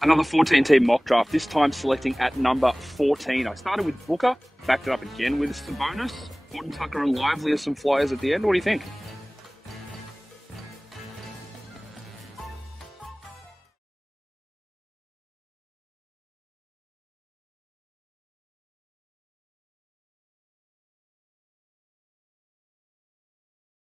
Another 14 team mock draft, this time selecting at number 14. I started with Booker, backed it up again with Sabonis. Horton Tucker and Lively as some flyers at the end. What do you think?